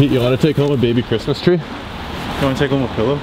Pete, you want to take home a baby Christmas tree? You want to take home a pillow?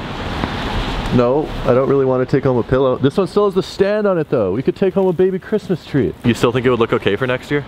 No, I don't really want to take home a pillow. This one still has the stand on it though. We could take home a baby Christmas tree. You still think it would look okay for next year?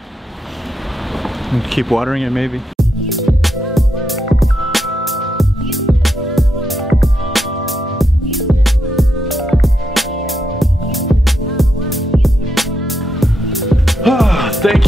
Keep watering it maybe.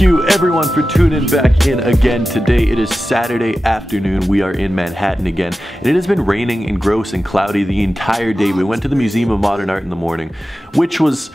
Thank you everyone for tuning back in again today. It is Saturday afternoon. We are in Manhattan again. And it has been raining and gross and cloudy the entire day. We went to the Museum of Modern Art in the morning, which was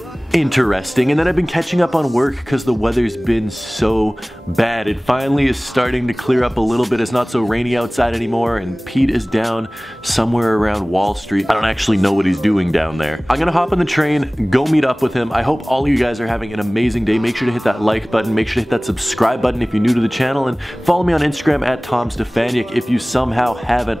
interesting. And then I've been catching up on work because the weather's been so bad. It finally is starting to clear up a little bit. It's not so rainy outside anymore. And Pete is down somewhere around Wall Street. I don't actually know what he's doing down there. I'm gonna hop on the train, go meet up with him. I hope all of you guys are having an amazing day. Make sure to hit that like button. Make sure to hit that subscribe button if you're new to the channel. And follow me on Instagram at Tom Stefaniuk if you somehow haven't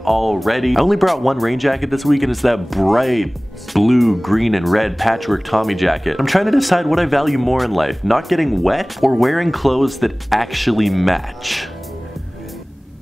already. I only brought one rain jacket this week and it's that bright blue, green, and red patchwork Tommy jacket. I'm trying to decide what I value more in life, not getting wet or wearing clothes that actually match.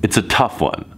It's a tough one.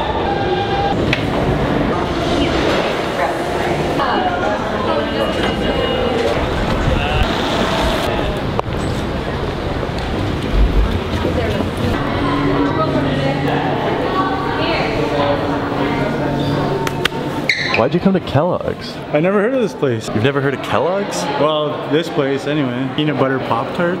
Why'd you come to Kellogg's? I never heard of this place. You've never heard of Kellogg's? Well, this place anyway. Peanut butter Pop Tarts.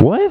What?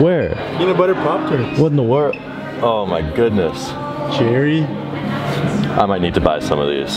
Where? Peanut butter Pop Tarts. What in the world? Oh my goodness. Cherry. I might need to buy some of these.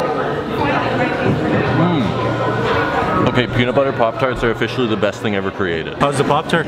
Mm. Okay, peanut butter Pop Tarts are officially the best thing ever created. How's the Pop Tart?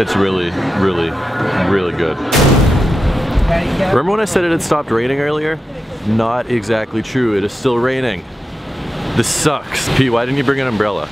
It's really, really, really good. Remember when I said it had stopped raining earlier? Not exactly true. It is still raining. This sucks. Pete, why didn't you bring an umbrella?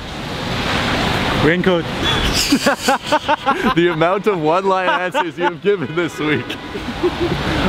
Raincoat. the amount of one-line answers you have given this week.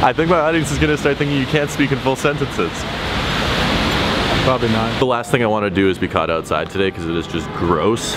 I think my audience is gonna start thinking you can't speak in full sentences. Probably not. The last thing I want to do is be caught outside today because it is just gross.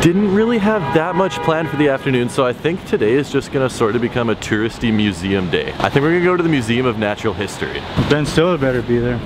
Didn't really have that much planned for the afternoon, so I think today is just gonna sort of become a touristy museum day. I think we're gonna go to the Museum of Natural History. Ben Stiller better be there.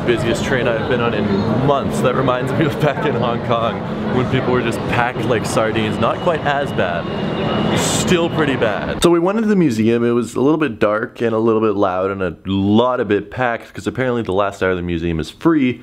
the busiest train I've been on in months. That reminds me of back in Hong Kong when people were just packed like sardines. Not quite as bad, still pretty bad. So we went into the museum. It was a little bit dark and a little bit loud and a lot of it packed because apparently the last hour of the museum is free.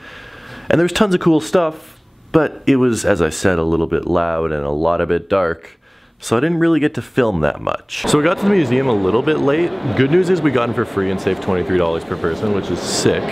And there's tons of cool stuff, but it was, as I said, a little bit loud and a lot of it dark so I didn't really get to film that much. So we got to the museum a little bit late. Good news is we got in for free and saved $23 per person, which is sick.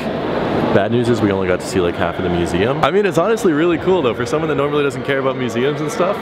Bad news is we only got to see like half of the museum. I mean, it's honestly really cool though. For someone that normally doesn't care about museums and stuff,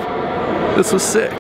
this was sick.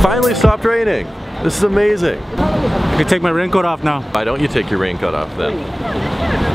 Finally stopped raining. This is amazing. I can take my raincoat off now. Why don't you take your raincoat off then?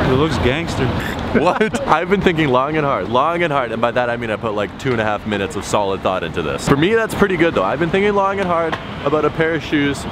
It looks gangster. What? I've been thinking long and hard, long and hard, and by that I mean I put like two and a half minutes of solid thought into this. For me, that's pretty good though. I've been thinking long and hard about a pair of shoes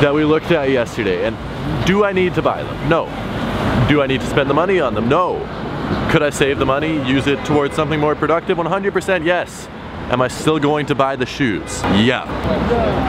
that we looked at yesterday, and do I need to buy them? No. Do I need to spend the money on them? No. Could I save the money, use it towards something more productive? 100% yes. Am I still going to buy the shoes? Yeah.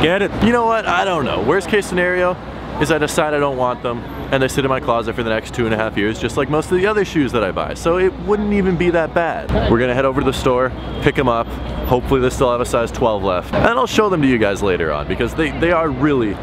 Get it? You know what? I don't know. Worst case scenario is I decide I don't want them and they sit in my closet for the next two and a half years just like most of the other shoes that I buy. So it wouldn't even be that bad. We're gonna head over to the store, pick them up. Hopefully they still have a size 12 left. And I'll show them to you guys later on because they, they are really,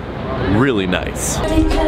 really nice.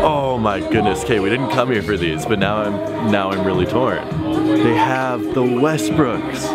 Oh my goodness, Kay, we didn't come here for these, but now I'm now I'm really torn. They have the Westbrooks.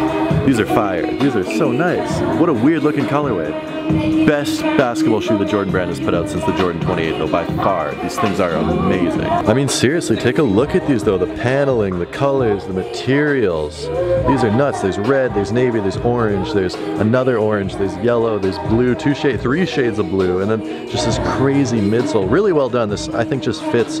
These are fire. These are so nice. What a weird looking colorway. Best basketball shoe the Jordan brand has put out since the Jordan 28 though, by far. These things are amazing. I mean, seriously, take a look at these though. The paneling, the colors, the materials. These are nuts. There's red, there's navy, there's orange, there's another orange, there's yellow, there's blue, two shade, three shades of blue, and then just this crazy midsole. Really well done. This, I think, just fits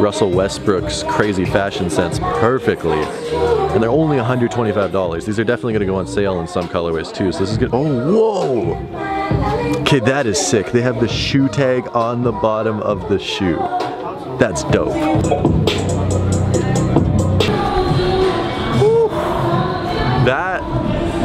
Russell Westbrook's crazy fashion sense perfectly. And they're only $125. These are definitely gonna go on sale in some colorways too, so this is good. Oh, whoa! Okay, that is sick. They have the shoe tag on the bottom of the shoe. That's dope. Woo. That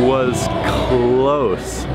was close.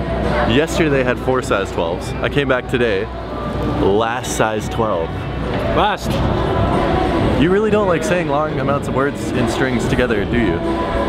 Yesterday they had four size 12s. I came back today, last size 12. Last. You really don't like saying long amounts of words in strings together, do you?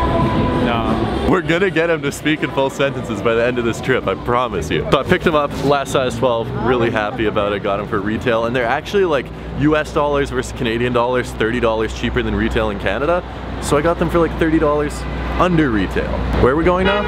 No. We're gonna get him to speak in full sentences by the end of this trip, I promise you. So I picked him up, last size 12, really happy about it, got him for retail, and they're actually like US dollars versus Canadian dollars, $30 cheaper than retail in Canada. So I got them for like $30 under retail. Where are we going now?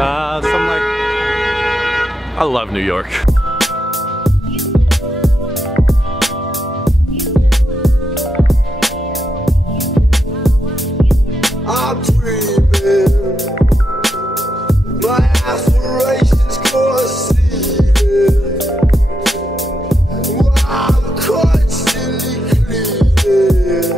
Uh, something like. I love New York.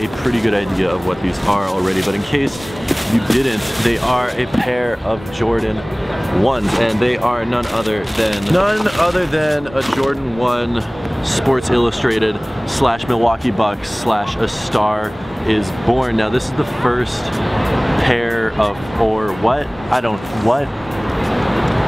A pretty good idea of what these are already, but in case you didn't, they are a pair of Jordan 1s, and they are none other than, none other than a Jordan 1 Sports Illustrated slash Milwaukee Bucks slash A Star is Born. Now this is the first pair of, or what? I don't, what?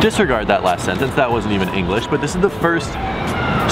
Disregard that last sentence, that wasn't even English, but this is the first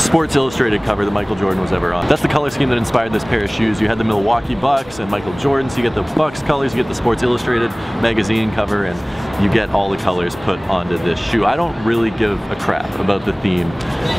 Sports Illustrated cover that Michael Jordan was ever on. That's the color scheme that inspired this pair of shoes. You had the Milwaukee Bucks and Michael Jordan, so you get the Bucks colors, you get the Sports Illustrated magazine cover, and you get all the colors put onto this shoe. I don't really give a crap about the theme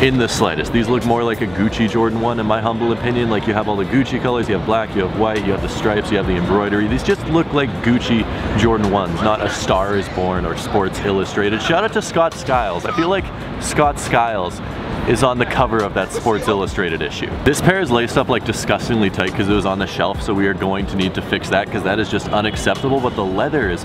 in the slightest. These look more like a Gucci Jordan 1 in my humble opinion. Like you have all the Gucci colors, you have black, you have white, you have the stripes, you have the embroidery. These just look like Gucci Jordan 1s, not a Star is Born or Sports Illustrated. Shout out to Scott Skiles. I feel like Scott Skiles is on the cover of that Sports Illustrated issue. This pair is laced up like disgustingly tight because it was on the shelf, so we are going to need to fix that because that is just unacceptable, but the leather is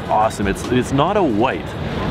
awesome. It's, it's not a white,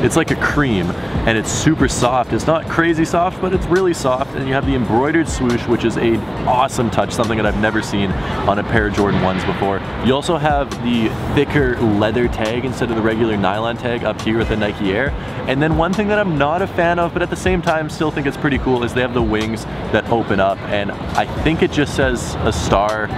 it's like a cream, and it's super soft. It's not crazy soft, but it's really soft, and you have the embroidered swoosh, which is a awesome touch, something that I've never seen on a pair of Jordan 1s before. You also have the thicker leather tag instead of the regular nylon tag up here with the Nike Air. And then one thing that I'm not a fan of, but at the same time still think it's pretty cool, is they have the wings that open up, and I think it just says a star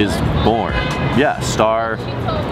is born. Yeah, star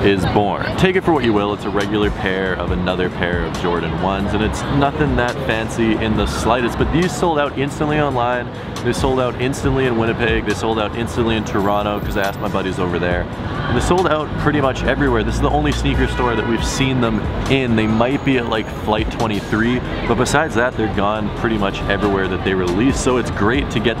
is born. Take it for what you will, it's a regular pair of another pair of Jordan 1s, and it's nothing that fancy in the slightest, but these sold out instantly online. They sold out instantly in Winnipeg, they sold out instantly in Toronto, because I asked my buddies over there. And they sold out pretty much everywhere. This is the only sneaker store that we've seen them in. They might be at like Flight 23, but besides that, they're gone pretty much everywhere that they release. So it's great to get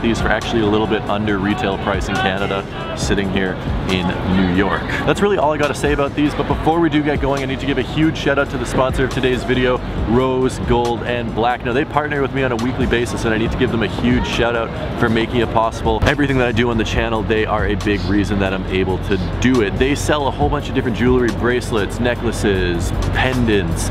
these for actually a little bit under retail price in Canada, sitting here in New York. That's really all I gotta say about these, but before we do get going, I need to give a huge shout out to the sponsor of today's video, Rose Gold and Black. Now they partner with me on a weekly basis and I need to give them a huge shout out for making it possible. Everything that I do on the channel, they are a big reason that I'm able to do it. They sell a whole bunch of different jewelry, bracelets, necklaces, pendants,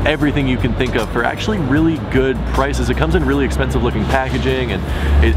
everything you can think of for actually really good prices. It comes in really expensive looking packaging and it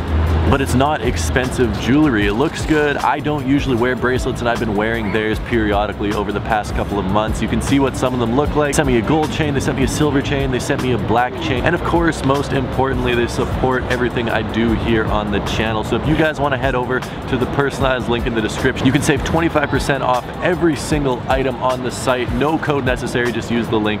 but it's not expensive jewelry. It looks good. I don't usually wear bracelets and I've been wearing theirs periodically over the past couple of months. You can see what some of them look like. They sent me a gold chain, they sent me a silver chain, they sent me a black chain, and of course, most importantly, they support everything I do here on the channel. So if you guys wanna head over to the personalized link in the description, you can save 25% off every single item on the site. No code necessary, just use the link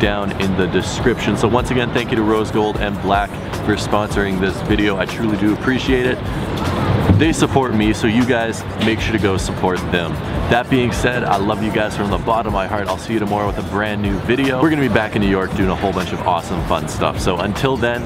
down in the description. So once again, thank you to Rose Gold and Black for sponsoring this video. I truly do appreciate appreciate it. They support me, so you guys make sure to go support them. That being said, I love you guys from the bottom of my heart. I'll see you tomorrow with a brand new video. We're gonna be back in New York doing a whole bunch of awesome fun stuff. So until then,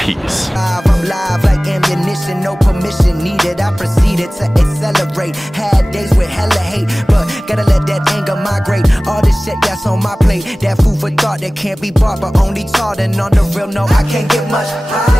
peace. I'm live like ammunition, no permission needed. I proceeded to accelerate. Had days with hella hate, but gotta let that anger migrate. All this shit that's on my plate, that food for thought that can't be bought, but only taught. And on the real, no, I can't get much higher.